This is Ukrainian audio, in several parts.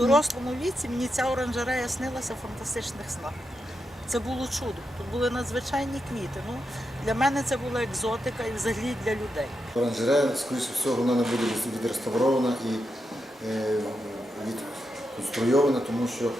дорослому віці мені ця оранжерея снилася в фантастичних снах. Це було чудо. Тут були надзвичайні квіти. Ну, для мене це була екзотика і взагалі для людей. Оранжерея, скоріше всього, вона не буде відреставрована і е, відконструйована, тому що,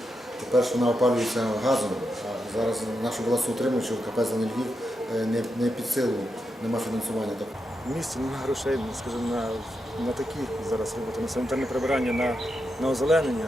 по-перше, вона опалюється газом, а зараз нашу власноутримувачу КП «Зелений Львів» е, не, під силу, нема фінансування. В місті немає грошей, скажімо, на, на такі зараз роботи, на санітарне прибирання, на, на озеленення.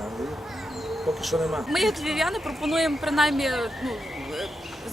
Поки що нема. Ми, як львів'яни, пропонуємо принаймні ну,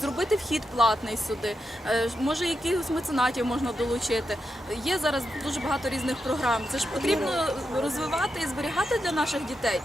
зробити вхід платний сюди. Е, Може, якихось меценатів можна долучити. Є зараз дуже багато різних програм. Це ж потрібно розвивати і зберігати для наших дітей.